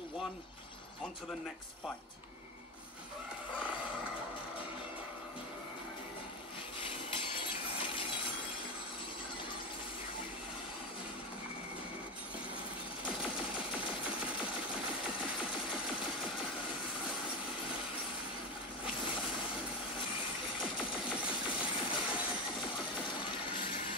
battle won, on to the next fight.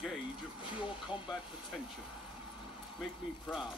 Gauge of pure combat potential. Make me proud.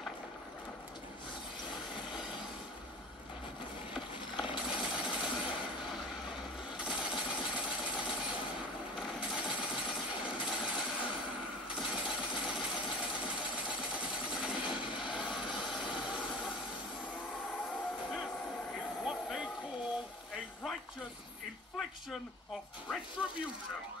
Righteous infliction of retribution.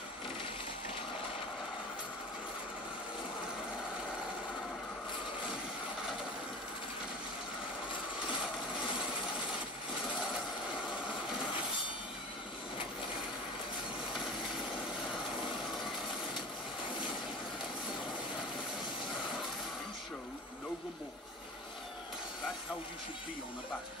You should be on a battlefield.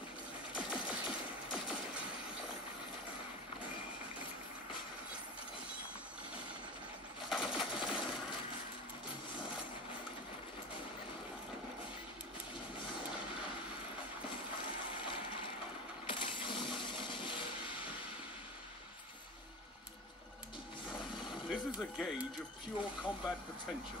A gauge of pure combat potential.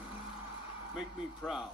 Make me proud.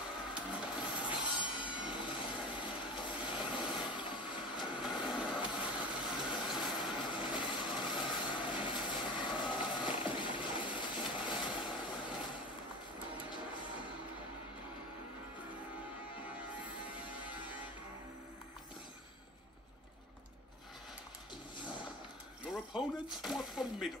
Opponents were formidable.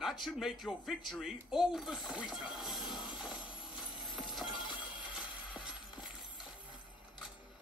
That should make your victory all the sweeter.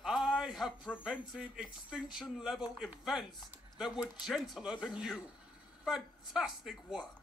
I have prevented extinction level events that were gentler than you. Fantastic work.